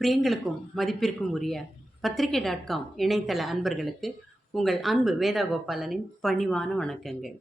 பிரியங்களுக்கும் மதிப்பிற்கும் உரிய பத்திரிகை டாட் காம் இணையதள அன்பர்களுக்கு உங்கள் அன்பு வேதா கோபாலனின் பணிவான வணக்கங்கள்.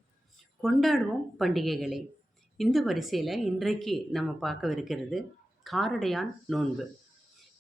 கொண்டாடுவோம் பண்டிகைகளை. இந்த வரிசையில் இன்றைக்கு நம்ம பார்க்கவிருக்கிறது காரடையான் நோன்பு.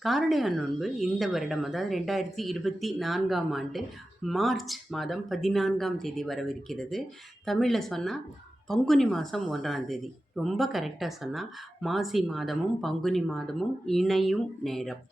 காரடையான் நோன்பு இந்த வருடம் அதாவது ரெண்டாயிரத்தி இருபத்தி நான்காம் ஆண்டு மார்ச் மாதம் பதினான்காம் தேதி வரவிருக்கிறது. தமிழில் சொன்னால் பங்குனி மாதம் ஒன்றாம் தேதி. ரொம்ப கரெக்டாக சொன்னால் மாசி மாதமும் பங்குனி மாதமும் இணையும் நேரம்.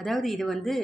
அதாவது இது வந்து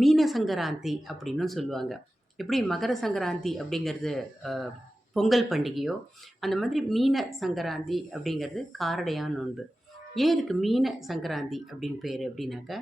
மீன சங்கராந்தி அப்படின்னும் சொல்லுவாங்க. எப்படி மகர சங்கராந்தி அப்படிங்கிறது பொங்கல் பண்டிகையோ அந்த மாதிரி மீன சங்கராந்தி அப்படிங்கிறது காரடையான் நோன்பு ஏன் இருக்குது மீன சங்கராந்தி அப்படின்னு பேர் அப்படின்னாக்கா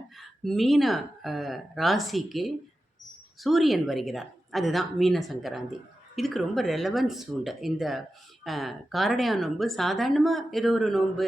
மீன ராசிக்கு சூரியன் வருகிறார். அதுதான் மீன சங்கராந்தி. இதுக்கு ரொம்ப ரெலவன்ஸ் உண்டு. இந்த காரடையா காரடையான் நோன்பு சாதாரணமாக ஏதோ ஒரு நோன்பு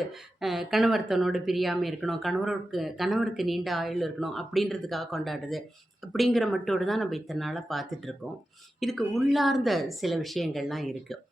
கணவர்த்தனோடு பிரியாமல் இருக்கணும் கணவருக்கு கணவருக்கு நீண்ட ஆயுள் இருக்கணும் அப்படின்றதுக்காக கொண்டாடுறது அப்படிங்கிற மட்டோடு தான் நம்ம இத்தனை நாளாக பார்த்துட்ருக்கோம். இதுக்கு உள்ளார்ந்த சில விஷயங்கள்லாம் இருக்குது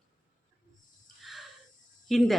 இந்த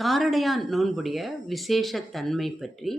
காரடையான் நோன்புடைய விசேஷத்தன்மை பற்றி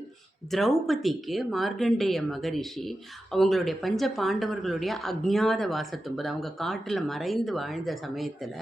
திரௌபதிக்கு மார்கண்டேய மகரிஷி அவங்களுடைய பஞ்ச பாண்டவர்களுடைய அஜ்ஞாத வாசத்தும்போது அவங்க காட்டில் மறைந்து வாழ்ந்த சமயத்தில்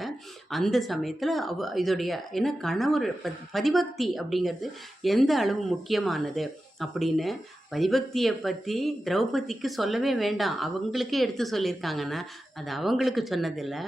அந்த சமயத்தில் அவ இதோடைய என்ன கணவர் ப- பதிபக்தி அப்படிங்கிறது எந்த அளவு முக்கியமானது அப்படின்னு பதிபக்தியை பற்றி திரௌபதிக்கு சொல்லவே வேண்டாம். அவங்களுக்கே எடுத்து சொல்லியிருக்காங்கன்னா அது அவங்களுக்கு சொன்னதில்லை.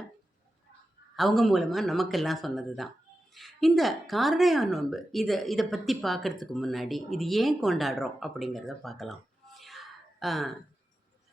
அவங்க மூலமாக நமக்கெல்லாம் சொன்னது தான் இந்த காரடையான் நோன்பு இதை இதை பற்றி பார்க்குறதுக்கு முன்னாடி இது ஏன் கொண்டாடுறோம் அப்படிங்கிறத பார்க்கலாம்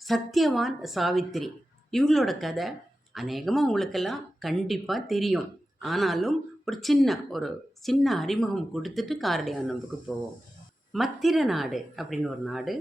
சத்யவான் சாவித்திரி இவங்களோட கதை அநேகமாக உங்களுக்கெல்லாம் கண்டிப்பாக தெரியும். ஆனாலும் ஒரு சின்ன ஒரு சின்ன அறிமுகம் கொடுத்துட்டு காரடையான் நோன்புக்கு போவோம். மத்திர நாடு அப்படின்னு ஒரு நாடு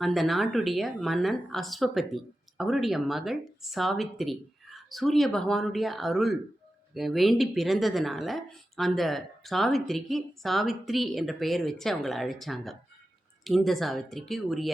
அந்த நாட்டுடைய மன்னன் அஸ்வபதி அவருடைய மகள் சாவித்திரி சூரிய பகவானுடைய அருள் வேண்டி பிறந்ததுனால அந்த சாவித்திரிக்கு சாவித்ரி என்ற பெயர் வச்சு அவங்கள அழைச்சாங்க. இந்த சாவித்திரிக்கு உரிய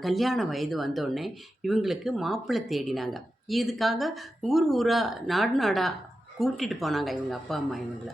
கல்யாண வயது வந்தோடனே இவங்களுக்கு மாப்பிள்ளை தேடினாங்க. இதுக்காக ஊர் ஊராக நாடு நாடாக கூட்டிகிட்டு போனாங்க இவங்க அப்பா அம்மா இவங்கள.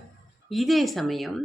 இதே சமயம்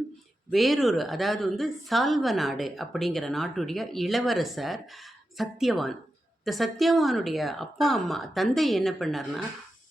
வேறொரு அதாவது வந்து சால்வ நாடு அப்படிங்கிற நாட்டுடைய இளவரசர் சத்யவான். இந்த சத்யவானுடைய அப்பா அம்மா தந்தை என்ன பண்ணார்னா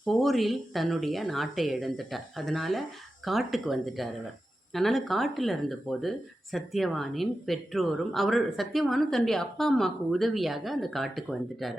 போரில் தன்னுடைய நாட்டை இழந்துட்டார். அதனால் காட்டுக்கு வந்துட்டார் அவர். அதனால் காட்டில் இருந்தபோது சத்யவானின் பெற்றோரும் அவர் சத்யவானும் தன்னுடைய அப்பா அம்மாவுக்கு உதவியாக அந்த காட்டுக்கு வந்துட்டார்.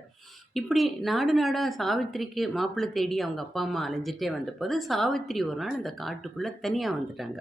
இப்படி நாடு நாடாக சாவித்திரிக்கு மாப்பிள்ளை தேடி அவங்க அப்பா அம்மா அலைஞ்சிட்டே வந்தபோது சாவித்திரி ஒரு நாள் இந்த காட்டுக்குள்ளே தனியாக வந்துட்டாங்க.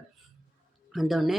வந்தோடனே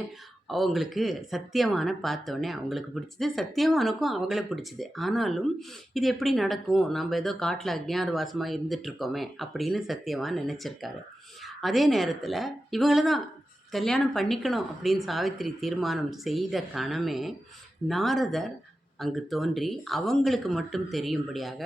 அவங்களுக்கு சத்தியவானை பார்த்தோன்னே அவங்களுக்கு பிடிச்சது. சத்தியவானுக்கும் அவங்கள பிடிச்சது. ஆனாலும் இது எப்படி நடக்கும்? நம்ம ஏதோ காட்டில் அக்ஞாதவாசமாக இருந்துகிட்ருக்கோமே அப்படின்னு சத்தியவான் நினச்சிருக்காரு. அதே நேரத்தில் இவங்கள தான் கல்யாணம் பண்ணிக்கணும் அப்படின்னு சாவித்திரி தீர்மானம் செய்த கணமே நாரதர் அங்கு தோன்றி அவங்களுக்கு மட்டும் தெரியும்படியாக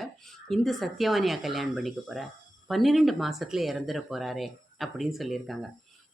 இந்த சத்தியவானியா கல்யாணம் பண்ணிக்க போகிற பன்னிரெண்டு மாதத்தில் இறந்துட போகிறாரே அப்படின்னு சொல்லியிருக்காங்க.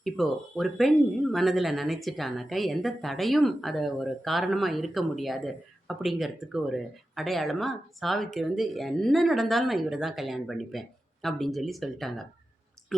இப்போது ஒரு பெண் மனதில் நினச்சிட்டானாக்கா எந்த தடையும் அதை ஒரு காரணமாக இருக்க முடியாது அப்படிங்கிறதுக்கு ஒரு அடையாளமாக சாவித்திரி வந்து என்ன நடந்தாலும் நான் இவரை தான் கல்யாணம் பண்ணிப்பேன் அப்படின்னு சொல்லி சொல்லிட்டாங்க.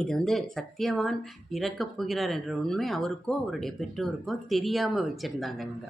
இது வந்து சத்தியவான் இறக்கப் போகிறார் என்ற உண்மை அவருக்கோ அவருடைய பெற்றோருக்கோ தெரியாமல் வச்சுருந்தாங்க இவங்க.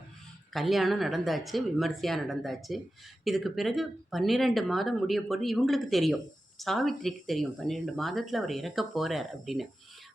கல்யாணம் நடந்தாச்சு விமர்சையாக நடந்தாச்சு. இதுக்கு பிறகு பன்னிரெண்டு மாதம் முடிய போது இவங்களுக்கு தெரியும். சாவித்திரிக்கு தெரியும். பன்னிரெண்டு மாதத்தில் அவர் இறக்க போகிறார் அப்படின்னு.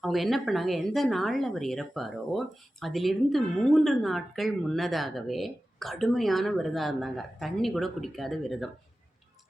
அவங்க என்ன பண்ணாங்க? எந்த நாளில் அவர் இறப்பாரோ அதிலிருந்து மூன்று நாட்கள் முன்னதாகவே கடுமையான விரதம் இருந்தாங்க. தண்ணி கூட குடிக்காத விரதம்.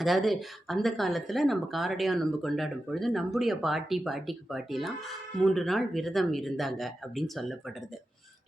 அதாவது அந்த காலத்தில் நம்ம காரடையான் நோன்பு கொண்டாடும் பொழுது நம்முடைய பாட்டி பாட்டிக்கு பாட்டிலாம் மூன்று நாள் விரதம் இருந்தாங்க அப்படின்னு சொல்லப்படுறது.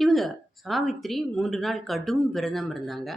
இவங்க சாவித்திரி மூன்று நாள் கடும் விரதம் இருந்தாங்க.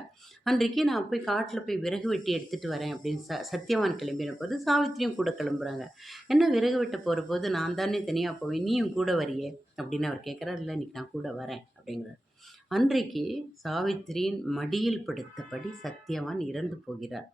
அன்றைக்கு நான் போய் காட்டில் போய் விறகு வெட்டி எடுத்துகிட்டு வரேன் அப்படின்னு ச சத்தியவான் கிளம்பின போது சாவித்திரியும் கூட கிளம்புறாங்க. என்ன விறகு வெட்ட போகிற போது நான் தானே தனியாக போவேன் நீயும் கூட வரியே அப்படின்னு அவர் கேட்குறாரு இல்லை இன்னைக்கு நான் கூட வரேன் அப்படிங்கிறார். அன்றைக்கு சாவித்திரியின் மடியில் படுத்தபடி சத்தியவான் இறந்து போகிறார்.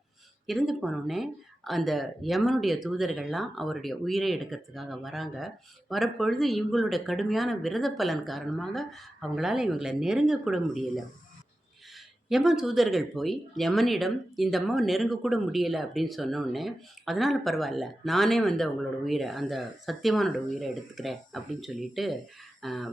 இறந்து போனோடனே அந்த யமனுடைய தூதர்கள்லாம் அவருடைய உயிரை எடுக்கிறதுக்காக வராங்க வரப்பொழுது இவங்களோட கடுமையான விரத பலன் காரணமாக அவங்களால இவங்களை நெருங்கக்கூட முடியல யமன் தூதர்கள் போய் யமனிடம் இந்த அம்மாவை நெருங்கக்கூட முடியலை அப்படின்னு சொன்னோடனே அதனால் பரவாயில்ல நானே வந்து அவங்களோட உயிரை அந்த சத்தியமானோட உயிரை எடுத்துக்கிறேன் அப்படின்னு சொல்லிட்டு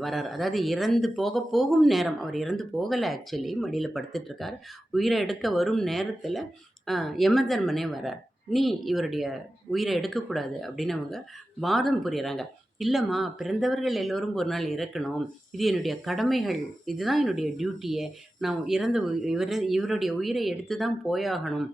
வரார் அதாவது இறந்து போக போகும் நேரம். அவர் இறந்து போகலை ஆக்சுவலி. மடியில் படுத்துட்ருக்கார் உயிரை எடுக்க வரும் நேரத்தில் அ யமதர்மனே வரார். "நீ இவருடைய உயிரை எடுக்கக்கூடாது" அப்படின்னு அவங்க வாதம் புரியறாங்க. இல்லைம்மா பிறந்தவர்கள் எல்லோரும் ஒரு நாள் இறக்கணும். இது என்னுடைய கடமைகள். இதுதான் என்னுடைய டியூட்டியை நான் இறந்த இவர் இவர இவருடைய உயிரை எடுத்து தான் போயாகணும்."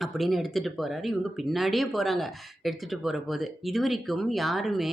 அப்படின்னு எடுத்துகிட்டு போகிறாரு இவங்க பின்னாடியே போகிறாங்க எடுத்துகிட்டு போகிற போது இதுவரைக்கும் யாருமே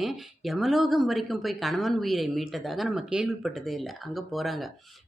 யமலோகம் வரைக்கும் போய் கணவன் உயிரை மீட்டதாக நம்ம கேள்விப்பட்டதே இல்லை அங்கே போகிறாங்க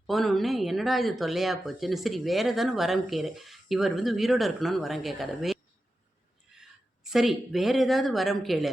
போனோடனே "என்னடா இது தொல்லையாக போச்சுன்னு" சரி வேறு தானே வரம் கேரு இவர் வந்து உயிரோட இருக்கணும்னு வரம் கேட்காத. வே சரி வேற ஏதாவது வரம் கேளு.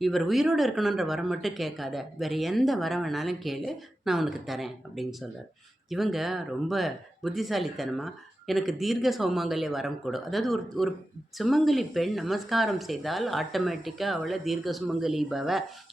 இவர் உயிரோடு இருக்கணுன்ற வரம் மட்டும் கேட்காத. வேற எந்த வரம் வேணாலும் கேளு. நான் உனக்கு தரேன் அப்படின்னு சொல்கிறார் இவங்க ரொம்ப புத்திசாலித்தனமாக "எனக்கு தீர்க்க சௌமங்கல்ய வரம் கொடு." அதாவது ஒரு ஒரு சுமங்கலி பெண் நமஸ்காரம் செய்தால் ஆட்டோமேட்டிக்காக அவளை தீர்க்க சுமங்கலி பவ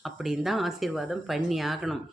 அப்படின்னு தான் ஆசீர்வாதம் பண்ணி ஆகணும்.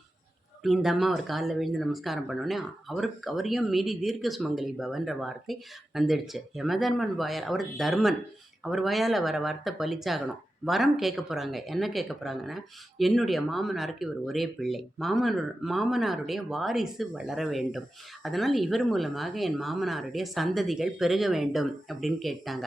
இந்த அம்மா அவர் காலில் விழுந்து நமஸ்காரம் பண்ணோடனே அவருக்கு அவரையும் மீறி தீர்க்க சுமங்கலி பவன்ற வார்த்தை வந்துடுச்சு. யமதர்மன் வாயால் அவர் தர்மன். அவர் வயால் வர வார்த்தை பலிச்சாகணும். வரம் கேட்க போகிறாங்க என்ன கேட்க போகிறாங்கன்னா "என்னுடைய மாமனாருக்கு இவர் ஒரே பிள்ளை. மாமனு மாமனாருடைய வாரிசு வளர வேண்டும். அதனால் இவர் மூலமாக என் மாமனாருடைய சந்ததிகள் பெருக வேண்டும்." அப்படின்னு கேட்டாங்க.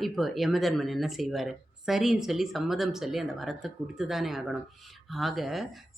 இப்போ யமதர்மன் என்ன செய்வார் சரின்னு சொல்லி சம்மதம் சொல்லி அந்த வரத்தை கொடுத்து தானே ஆகணும். ஆக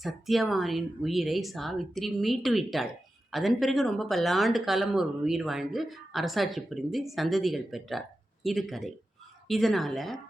சத்தியவானின் உயிரை சாவித்திரி மீட்டு விட்டாள். அதன் பிறகு ரொம்ப பல்லாண்டு காலம் ஒரு உயிர் வாழ்ந்து அரசாட்சி புரிந்து சந்ததிகள் பெற்றார். இது கதை. இதனால்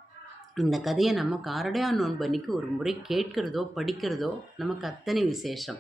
இந்த கதையை நம்ம காரடையான் நோன்பு ஒரு முறை கேட்கிறதோ, படிக்கிறதோ நமக்கு அத்தனை விசேஷம்.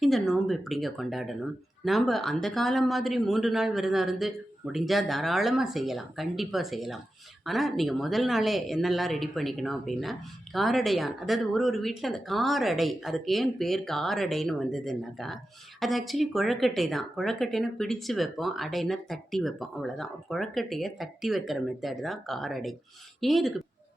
இந்த நோன்பு எப்படிங்க கொண்டாடணும்? நாம் அந்த காலம் மாதிரி மூன்று நாள் விரதம் இருந்து முடிஞ்சால் தாராளமாக செய்யலாம். கண்டிப்பாக செய்யலாம். ஆனால் நீங்கள் முதல் நாளே என்னெல்லாம் ரெடி பண்ணிக்கணும் அப்படின்னா, காரடையான் அதாவது ஒரு ஒரு வீட்டில் அந்த காரடை அதுக்கு ஏன் பேர் காரடைன்னு வந்ததுன்னாக்கா, அது ஆக்சுவலி குழக்கட்டை தான். கொழக்கட்டைன்னா பிடிச்சு வைப்போம். அடைன்னா தட்டி வைப்போம். அவ்வளோதான். குழக்கட்டையை தட்டி வைக்கிற மெத்தட் தான் காரடை. ஏன் இதுக்கு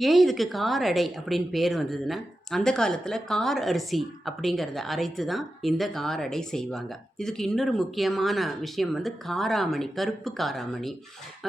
ஏன் இதுக்கு காரடை அப்படின்னு பேர் வந்ததுன்னா, அந்த காலத்தில் கார் அரிசி அப்படிங்கிறத அரைத்து தான் இந்த காரடை செய்வாங்க. இதுக்கு இன்னொரு முக்கியமான விஷயம் வந்து காராமணி, கருப்பு காராமணி.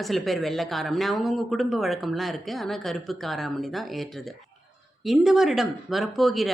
சில பேர் வெள்ளை காராமணி அவங்கவுங்க குடும்ப வழக்கம்லாம் இருக்குது ஆனால் கருப்பு காராமணி தான் ஏற்றது. இந்த வருடம் வரப்போகிற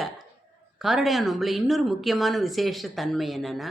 காரடையான் நோம்பில் இன்னொரு முக்கியமான விசேஷ தன்மை என்னென்னா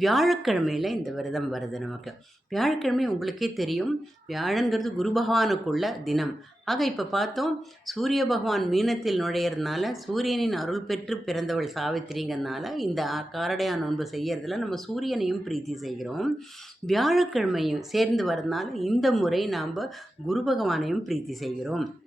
வியாழக்கிழமையில இந்த விரதம் வருது நமக்கு. வியாழக்கிழமை உங்களுக்கே தெரியும். வியாழங்கிறது குரு பகவானுக்குள்ள தினம். ஆக இப்போ பார்த்தோம், சூரிய பகவான் மீனத்தில் நுழையிறதுனால சூரியனின் அருள் பெற்று பிறந்தவள் சாவித்திரிங்கிறதுனால இந்த காரடையா காரடையான் நோன்பு செய்யறதுல நம்ம சூரியனையும் பிரீத்தி செய்கிறோம். வியாழக்கிழமையும் சேர்ந்து வரதுனால, இந்த முறை நாம் குரு பகவானையும் பிரீத்தி செய்கிறோம்.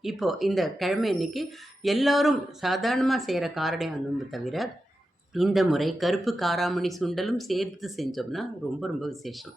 இப்போது இந்த கிழமை அன்னைக்கு எல்லோரும் சாதாரணமாக செய்கிற காரடையான் நோன்பு தவிர, இந்த முறை கருப்பு காராமணி சுண்டலும் சேர்த்து செஞ்சோம்னா ரொம்ப ரொம்ப விசேஷம்.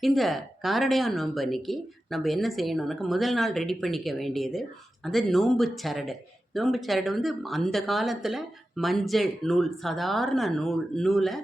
இந்த காரடையான் நோன்பு அன்னைக்கு நம்ம என்ன செய்யணும்னாக்கா, முதல் நாள் ரெடி பண்ணிக்க வேண்டியது, அந்த நோன்பு சரடு. நோன்பு சரடு வந்து அந்த காலத்தில் மஞ்சள் நூல், சாதாரண நூல் நூலை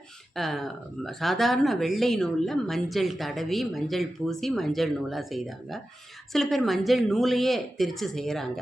சாதாரண வெள்ளை நூலில் மஞ்சள் தடவி, மஞ்சள் பூசி, மஞ்சள் நூலாக செய்தாங்க. சில பேர் மஞ்சள் நூலையே திரித்து செய்கிறாங்க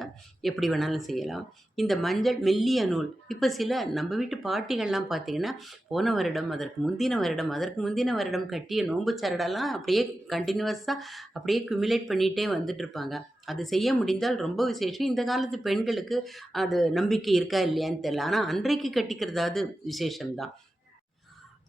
எப்படி வேணாலும் செய்யலாம். இந்த மஞ்சள் மெல்லிய நூல். இப்போ சில நம்ம வீட்டு பாட்டிகள்லாம் பார்த்தீங்கன்னா, போன வருடம், அதற்கு முந்தின வருடம், அதற்கு முந்தின வருடம் கட்டிய நோன்பு சரடெல்லாம் அப்படியே கண்டினியூவஸாக அப்படியே குமிலேட் பண்ணிகிட்டே வந்துட்டுருப்பாங்க. அது செய்ய முடிந்தால் ரொம்ப விசேஷம். இந்த காலத்து பெண்களுக்கு அது நம்பிக்கை இருக்கா இல்லையான்னு தெரியல. ஆனால் அன்றைக்கு கட்டிக்கிறதாவது விசேஷம் தான்.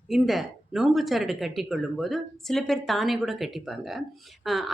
இந்த நோன்பு சரடு கட்டிக்கொள்ளும்போது, சில பேர் தானே கூட கட்டிப்பாங்க.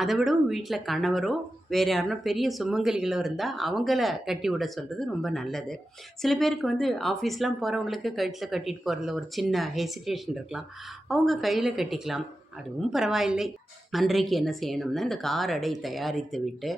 அதை விடவும் வீட்டில் கணவரோ, வேறு யாருனா பெரிய சுமங்கலிகளோ இருந்தால் அவங்கள கட்டி விட சொல்கிறது ரொம்ப நல்லது. சில பேருக்கு வந்து ஆஃபீஸ்லாம் போகிறவங்களுக்கு கழுத்தில் கட்டிட்டு போகிறதுல ஒரு சின்ன ஹெசிடேஷன் இருக்கலாம். அவங்க கையில் கட்டிக்கலாம். அதுவும் பரவாயில்லை. அன்றைக்கு என்ன செய்யணும்னா, இந்த காரடை தயாரித்து விட்டு,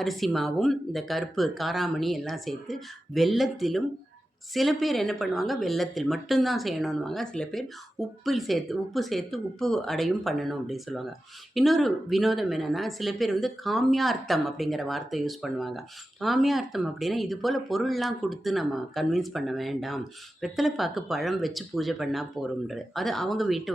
அரிசி மாவும், இந்த கருப்பு காராமணி எல்லாம் சேர்த்து வெல்லத்திலும் சில பேர் என்ன பண்ணுவாங்க, வெல்லத்தில் மட்டும்தான் செய்யணும்னுவாங்க செய்யணுன்னுவாங்க. சில பேர் உப்பில் சேர்த்து உப்பு சேர்த்து உப்பு அடையும் பண்ணணும் அப்படின்னு சொல்லுவாங்க. இன்னொரு வினோதம் என்னன்னா, சில பேர் வந்து காமியார்த்தம் அப்படிங்கிற வார்த்தை யூஸ் பண்ணுவாங்க. காமியார்த்தம் அப்படின்னா, இது போல் பொருள்லாம் கொடுத்து நம்ம கன்வின்ஸ் பண்ண வேண்டாம். வெத்தலை பாக்கு, பழம் வச்சு பூஜை பண்ணால் போரும்ன்றது. அது அவங்க வீட்டு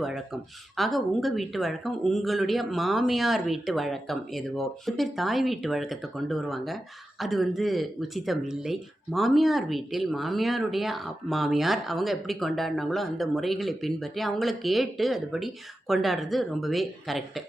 வழக்கம். ஆக உங்கள் வீட்டு வழக்கம், உங்களுடைய மாமியார் வீட்டு வழக்கம் எதுவோ. சில பேர் தாய் வீட்டு வழக்கத்தை கொண்டு வருவாங்க. அது வந்து உச்சிதம் இல்லை. மாமியார் வீட்டில் மாமியாருடைய மாமியார் அவங்க எப்படி கொண்டாடினாங்களோ, அந்த முறைகளை பின்பற்றி அவங்கள கேட்டு அதுபடி கொண்டாடுறது ரொம்பவே கரெக்டு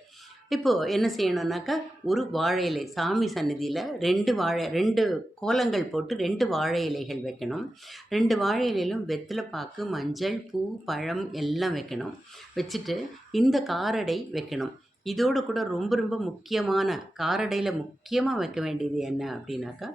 இப்போது என்ன செய்யணும்னாக்கா ஒரு வாழை இலை சாமி சன்னதியில் ரெண்டு வாழை ரெண்டு கோலங்கள் போட்டு ரெண்டு வாழை இலைகள் வைக்கணும். ரெண்டு வாழை இலையிலும் வெத்தலை பாக்கு மஞ்சள் பூ பழம் எல்லாம் வைக்கணும். வச்சுட்டு இந்த காரடை வைக்கணும். இதோடு கூட ரொம்ப ரொம்ப முக்கியமான காரடையில் முக்கியமாக வைக்க வேண்டியது என்ன அப்படின்னாக்கா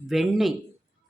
வெண்ணெய்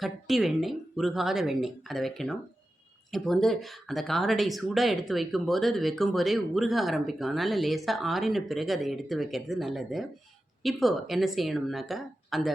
கட்டி வெண்ணெய் உருகாத வெண்ணெய் அதை வைக்கணும். இப்போ வந்து அந்த காரடை சூடாக எடுத்து வைக்கும்போது அது வைக்கும்போதே உருக ஆரம்பிக்கும். அதனால் லேசாக ஆறின பிறகு அதை எடுத்து வைக்கிறது நல்லது. இப்போது என்ன செய்யணும்னாக்கா அந்த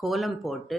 கோலம் போட்டு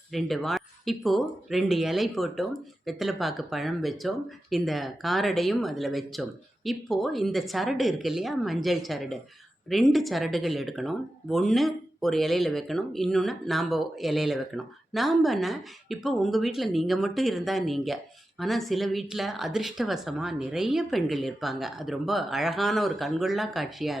ரெண்டு வா இப்போது ரெண்டு இலை போட்டோம் வெத்தலை பாக்கு பழம் வச்சோம் இந்த காரடையும் அதில் வச்சோம். இப்போது இந்த சரடு இருக்கு இல்லையா? மஞ்சள் சரடு. ரெண்டு சரடுகள் எடுக்கணும். ஒன்று ஒரு இலையில வைக்கணும். இன்னொன்று நாம் இலையில வைக்கணும். நாம்பன்னா இப்போ உங்கள் வீட்டில் நீங்கள் மட்டும் இருந்தால் நீங்கள் ஆனால் சில வீட்டில் அதிர்ஷ்டவசமாக நிறைய பெண்கள் இருப்பாங்க. அது ரொம்ப அழகான ஒரு கண்கொள்ளா காட்சியாக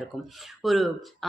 இருக்கும். ஒரு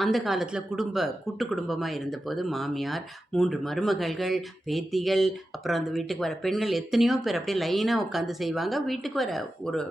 அந்த காலத்தில் குடும்ப கூட்டு குடும்பமாக இருந்தபோது மாமியார் மூன்று மருமகள்கள் பேத்திகள் அப்புறம் அந்த வீட்டுக்கு வர பெண்கள் எத்தனையோ பேர் அப்படியே லைனாக உட்காந்து செய்வாங்க. வீட்டுக்கு வர ஒரு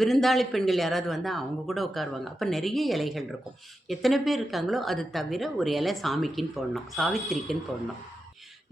விருந்தாளி பெண்கள் யாராவது வந்தால் அவங்க கூட உட்காருவாங்க. அப்போ நிறைய இலைகள் இருக்கும். எத்தனை பேர் இருக்காங்களோ அது தவிர ஒரு இலை சாமிக்குன்னு போடணும் சாவித்திரிக்குன்னு போடணும்.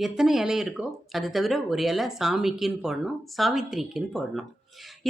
எத்தனை இலை இருக்கோ அது தவிர ஒரு இலை சாமிக்குன்னு போடணும் சாவித்திரிக்குன்னு போடணும்.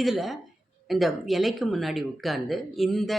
இதில் இந்த இலைக்கு முன்னாடி உட்கார்ந்து இந்த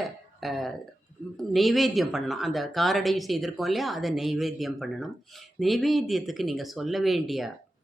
நெய்வேத்தியம் பண்ணணும். அந்த காரடை செய்திருக்கோம் இல்லையா? அதை நெய்வேத்தியம் பண்ணணும். நெய்வேத்தியத்துக்கு நீங்கள் சொல்ல வேண்டிய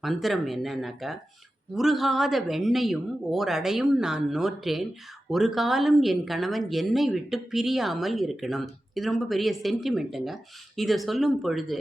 மந்திரம் என்னன்னாக்கா உருகாத வெண்ணையும் ஓர் அடையும் நான் நோற்றேன். ஒரு காலம் என் கணவன் என்னை விட்டு பிரியாமல் இருக்கணும். இது ரொம்ப பெரிய சென்டிமெண்ட்டுங்க இதை சொல்லும் பொழுது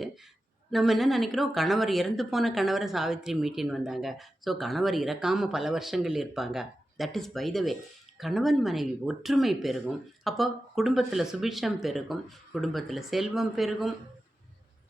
நம்ம என்ன நினைக்கிறோம்? கணவர் இறந்து போன கணவரை சாவித்திரி மீட்டின்னு வந்தாங்க. ஸோ கணவர் இறக்காமல் பல வருஷங்கள் இருப்பாங்க. That is by the way கணவன் மனைவி ஒற்றுமை பெருகும். அப்போ குடும்பத்தில் சுபிட்சம் பெருகும். குடும்பத்தில் செல்வம் பெருகும்.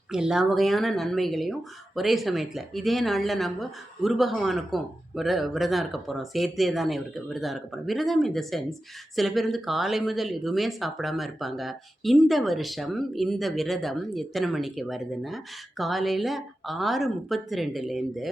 எல்லா வகையான நன்மைகளையும் ஒரே சமயத்தில். இதே நாளில் நம்ம குரு பகவானுக்கும் விர விரதம் இருக்க போகிறோம் சேர்த்தே தானே இவருக்கு விரதம் இருக்க போகிறோம் விரதம் இந்த சென்ஸ் சில பேர் வந்து காலை முதல் எதுவுமே சாப்பிடாம இருப்பாங்க. இந்த வருஷம் இந்த விரதம் எத்தனை மணிக்கு வருதுன்னா காலையில் ஆறு முப்பத்தி ரெண்டுலேருந்து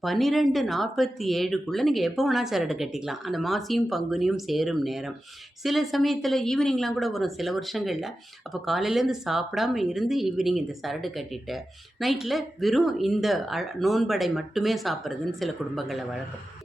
பன்னிரெண்டு நாற்பத்தி ஏழுக்குள்ளே நீங்கள் எப்போ வேணால் சரடு கட்டிக்கலாம். அந்த மாசியும் பங்குனியும் சேரும் நேரம். சில சமயத்தில் ஈவினிங்லாம் கூட வரும். சில வருஷங்களில். அப்போ காலையிலேருந்து சாப்பிடாம இருந்து ஈவினிங் இந்த சரடு கட்டிட்டு நைட்டில் வெறும் இந்த அ- நோன்படை மட்டுமே சாப்பிட்றதுன்னு சில குடும்பங்களில் வழக்கம்.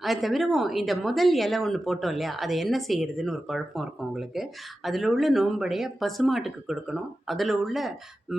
அது தவிரவும் இந்த முதல் இலை ஒன்று போட்டோம் இல்லையா அதை என்ன செய்யறதுன்னு ஒரு குழப்பம் இருக்கும் உங்களுக்கு. அதில் உள்ள நோன்படையை பசுமாட்டுக்கு கொடுக்கணும். அதில் உள்ள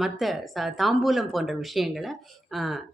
மற்ற ச தாம்பூலம் போன்ற விஷயங்களை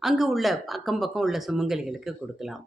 அங்கே உள்ள அக்கம் பக்கம் உள்ள சுமங்கலிகளுக்கு கொடுக்கலாம்.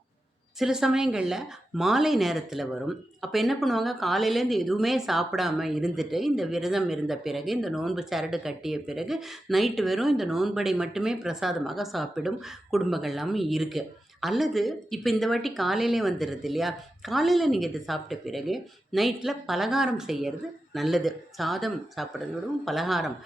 சில சமயங்களில் மாலை நேரத்தில் வரும். அப்போ என்ன பண்ணுவாங்க காலையிலேருந்து எதுவுமே சாப்பிடாம இருந்துட்டு இந்த விரதம் இருந்த பிறகு இந்த நோன்பு சரடு கட்டிய பிறகு நைட்டு வெறும் இந்த நோன்படை மட்டுமே பிரசாதமாக சாப்பிடும் குடும்பங்கள்லாமும் இருக்குது அல்லது இப்போ இந்த வாட்டி காலையிலே வந்துடுது இல்லையா? காலையில் நீங்கள் இதை சாப்பிட்ட பிறகு நைட்டில் பலகாரம் செய்கிறது நல்லது. சாதம் சாப்பிட்றத விடவும் பலகாரம்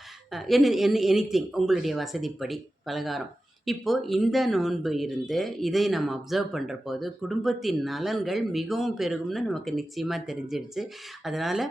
என்ன என்ன எனி உங்களுடைய வசதிப்படி பலகாரம். இப்போது இந்த நோன்பு இருந்து இதை நம்ம அப்சர்வ் பண்ணுற போது குடும்பத்தின் நலன்கள் மிகவும் பெருகும்னு நமக்கு நிச்சயமாக தெரிஞ்சிடுச்சு. அதனால்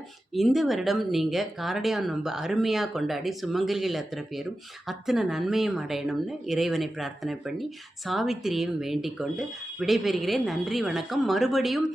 இந்த வருடம் நீங்கள் காரடையான் நோன்பு அருமையாக கொண்டாடி சுமங்கலிகள் அத்தனை பேரும் அத்தனை நன்மையும் அடையணும்னு இறைவனை பிரார்த்தனை பண்ணி சாவித்திரியையும் வேண்டிக் கொண்டு விடைபெறுகிறேன். நன்றி வணக்கம். மறுபடியும்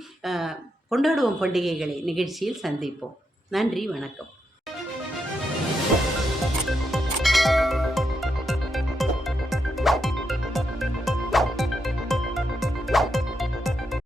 கொண்டாடுவோம் பண்டிகைகளை நிகழ்ச்சியில் சந்திப்போம். நன்றி வணக்கம்.